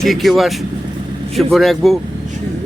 Скільки ваш чебурек був?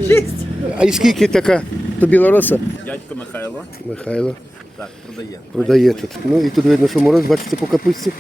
Шість. А і скільки така? То білороса? Дядько Михайло. Михайло Так, продає. продає тут. Ну і тут видно, що мороз, бачите, по капусті.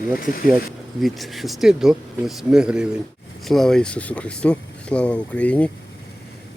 25 від 6 до 8 гривень. Слава Ісусу Христу, слава Україні!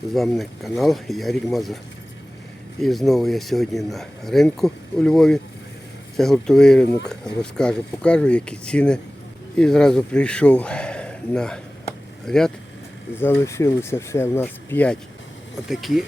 З вами канал Ярік Мазур. І знову я сьогодні на ринку у Львові. Це гуртовий ринок. Розкажу, покажу, які ціни. І зразу прийшов на ряд. Залишилося ще в нас 5 отакі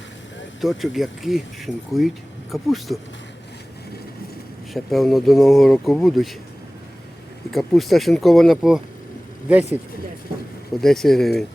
точок, які шинкують капусту. Ще певно до Нового року будуть. І капуста шинкована по 10, по 10 гривень.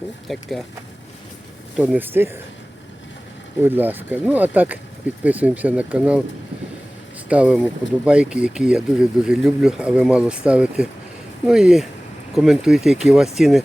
Ну, така. Хто не встиг, будь ласка. Ну а так підписуємося на канал, ставимо подобайки, які я дуже-дуже люблю, а ви мало ставите. Ну і коментуйте, які у вас ціни.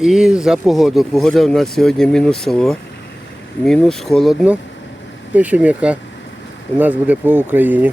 І за погоду. Погода у нас сьогодні мінусова. Мінус холодно. Пишемо, яка у нас буде по Україні.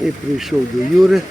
І прийшов до Юри.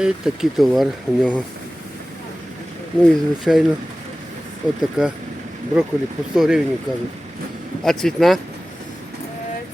І такий товар у нього. Ну і звичайно, отака брокколі по 100 гривень кажуть. А цвітна Е,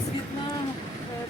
Цвітна е,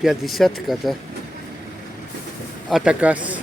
50. 50 така, так? А така с-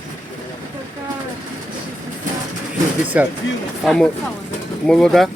60. А мо- молода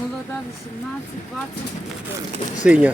Молода 18, 20, синя.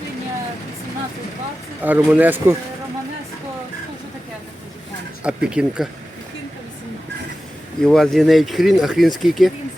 синя 18, 20. А романеску, Е, Романеско, то вже таке не дуже танче. а пекінка. Пекінка 18. І у вас є навіть хрін, а хрін скільки? Він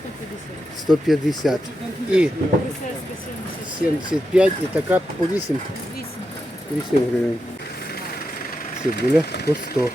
150. 150. І Брюссельська 70. 75 і така по 8. 8. 8 гривень. Цибуля по 100.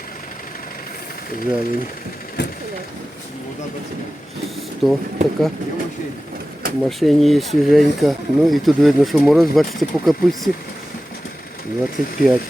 Зелень. 100 така. В машині є свіженька. Ну і тут видно, що мороз, бачите, по капусті. 25.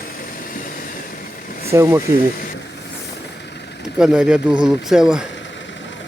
Все в машині. Така на ряду голубцева.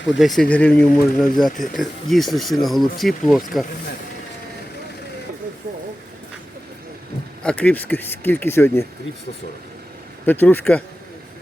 По 10 гривень можна взяти. Дійсності на голубці плоска. А кріп скільки сьогодні? Кріп 140. Петрушка,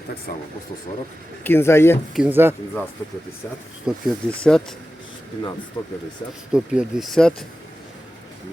Так само по 140. кінза є, кінза Кінза 150, 150, шпінат 150, 150,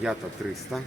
м'ята 300,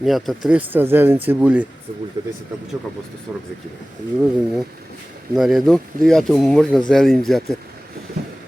м'ята 300, зелень цибулі. цибулька 10 табучок або 140 за кіло. Зрозуміло. На ряду 9 можна зелень взяти.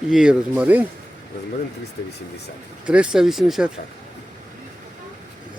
Є і розмарин Розмарин 380. 380. Так.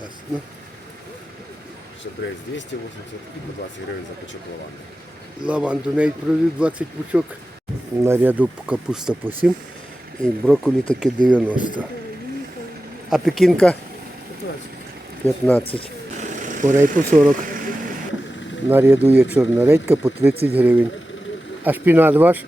Ясно. Шабрець 280 і по 20 гривень за пучок лаванди. Лаванду навіть продають 20 пучок. На ряду капуста по 7 і брокколі таки 90. А пекінка? 15. Порей по 40. На ряду є чорна редька по 30 гривень. А шпінат ваш?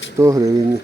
100 гривень.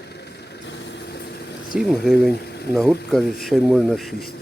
7 гривень. На гурт кажуть, ще й можна 6.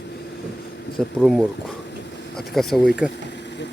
Це про морку. А така савойка?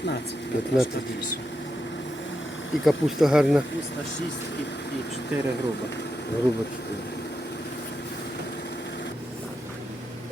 15. 15. І капуста гарна. 306 і, і 4 грубо. Грубо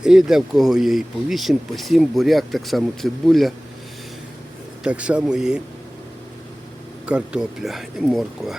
І де в кого є і по 8, по 7, буряк, так само цибуля, так само і картопля і морква.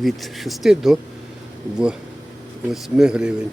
Від 6 до 8 гривень.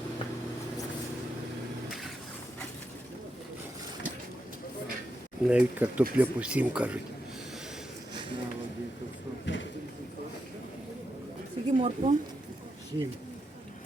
Навіть картопля по 7 кажуть. Скільки морква?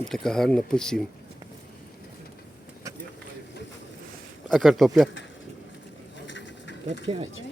Така гарна по 7. А картопля? Та 5.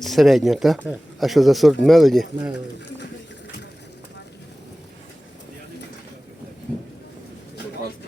Середня, так? А що за сорт мелоді?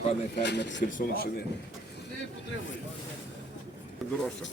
Пане фермер з Херсонщини. Дорожче.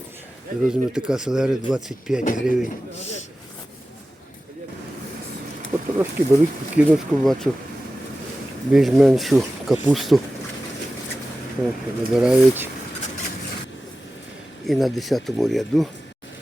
Розумію, така селера 25 гривень. Трошки беруть покіночку, бачу. Більш-меншу капусту. Набирають. І на 10 ряду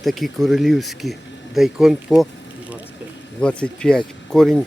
такі королівські дайкон по 25. 25. Корінь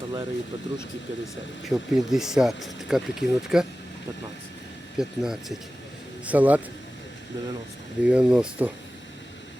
Салери і петрушки 50. по 50. Така пекіночка 15. 15. Салат 90. 90.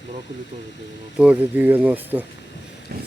Брокколі теж 90. Теж 90.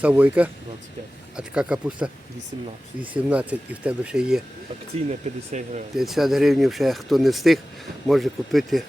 Савойка 25. А така капуста 18. 18 і в тебе ще є Акційна 50 гривень. 50 гривень, ще хто не встиг, може купити.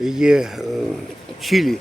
Є е, чилі.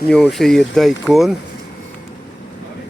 В нього ще є дайкон.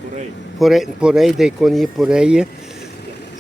Курей. Порей, порей дайкон є, порей є.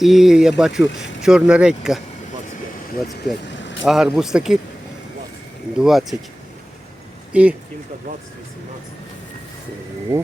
І я бачу чорна редька 25. 25. А гарбуз такий 20. І Кінка 20, 18. о,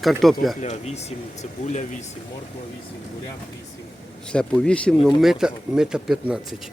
картопля. Топля 8, цибуля 8, морква 8, буряк 8. Все по 8, ну мита, мита 15.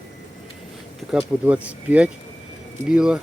Така по 25 біла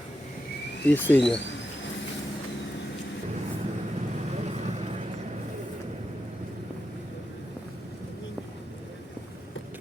і синя.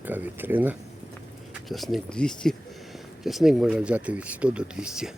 Така вітрина. Часник 200. Часник можна взяти від 100 до 200.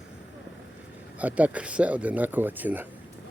А так все одинакова ціна.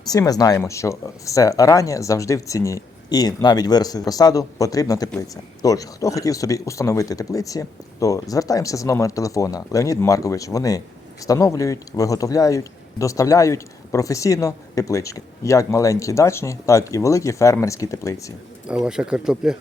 Всі ми знаємо, що все раннє завжди в ціні, і навіть виростити розсаду потрібна теплиця. Тож, хто хотів собі установити теплиці, то звертаємося за номер телефона Леонід Маркович. Вони встановлюють, виготовляють, доставляють професійно теплички, як маленькі дачні, так і великі фермерські теплиці. А ваша картопля?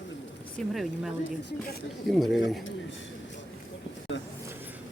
7 гривень мелоді. 7 гривень.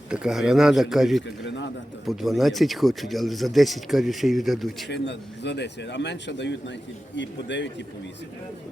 Така гранада, кажуть, то по 12 хочуть, але за 10, кажуть, ще й віддадуть. ще на- за 10, а менше дають навіть і- і по 9, і по 8.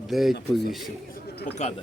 9 по 8. Поки дають.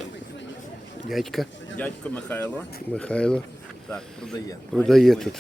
Дядька Дядько Михайло Михайло так, продає. продає тут.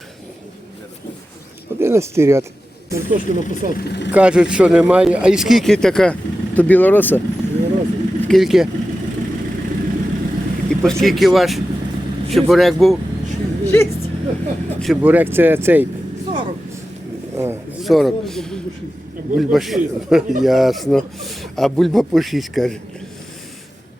11 ряд. Картошки на посадку. Кажуть, що немає. А і скільки така? То білороса? Білороса. Скільки? І по скільки ваш чебурек був? Шість. Чебурек це цей. 40. А, 40. Бульба 6. Ясно. А бульба по 6 каже.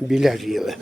Біля їли.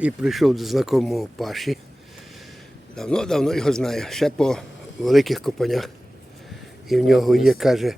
І прийшов до знакомого Паші. Давно-давно його знаю, ще по великих копанях. І в нього є, каже,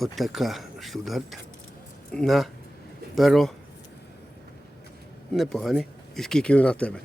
от така штутгарт на перо. Непоганий. І скільки вона в тебе?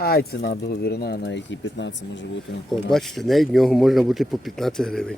Ай, ціна договірна, на якій 15 може бути. О, бачите, навіть в нього можна бути по 15 гривень.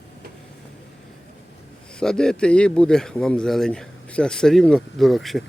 Садити і буде вам зелень. Все все рівно дорогше.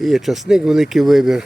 І Є часник великий вибір.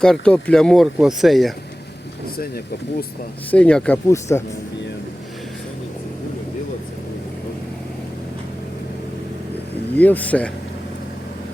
Картопля, морква, все є. Синя капуста, Синя капуста. на об'єм. Синя цибуля, біла цибуля. Є все.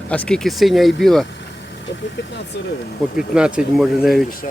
А скільки синя і біла? По 15 гривень. По 15 може навіть.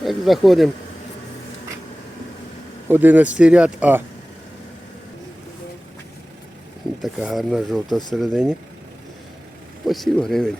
Так заходимо. 11 ряд А. Така гарна жовта всередині. По 7 гривень.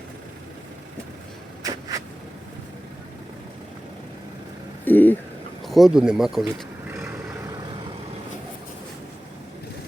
І ходу нема, кажуть.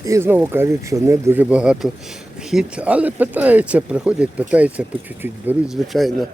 І знову кажуть, що не дуже багато хід, але питаються, приходять, питаються, по чуть-чуть беруть, звичайно.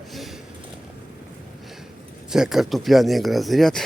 Це картопляний якраз ряд.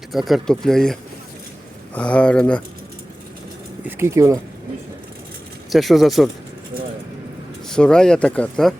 Така картопля є гарна. І скільки вона? Це що за сорт? Сурая. Сурая така, так?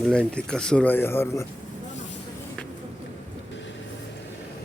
Гляньте, яка сурая гарна.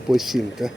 По сім, так?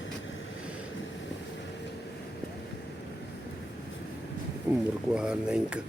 Морква гарненька.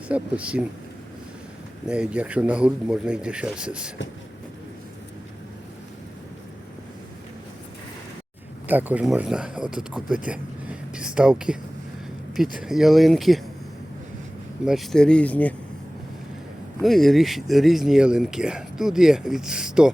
Все по сім. Навіть якщо на грудь можна і дешевше. Також можна отут купити підставки під ялинки. Бачите, різні. Ну і різні ялинки. Тут є від 100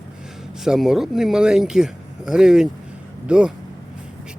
саморобний маленький гривень до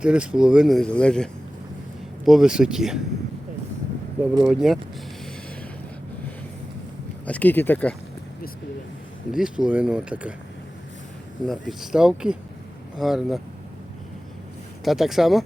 4,5 залежить по висоті. Доброго дня. А скільки така? Дві з половиною така. На підставки. Гарна. Та так само?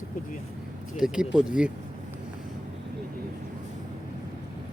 Це по дві. Такі по дві.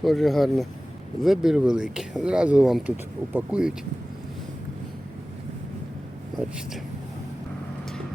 Дуже гарно. Вибір великий. Зразу вам тут упакують. Бачите.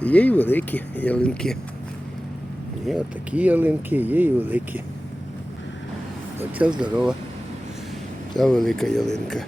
Є і великі ялинки. Є отакі ялинки, є і великі. Оця здорова. Та велика ялинка.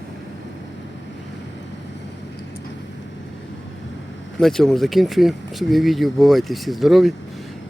На цьому закінчую собі відео. Бувайте всі здорові,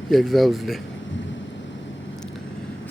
як завжди.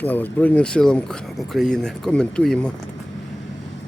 Слава Збройним силам України. Коментуємо.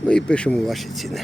Ну і пишемо ваші ціни.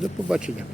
До побачення.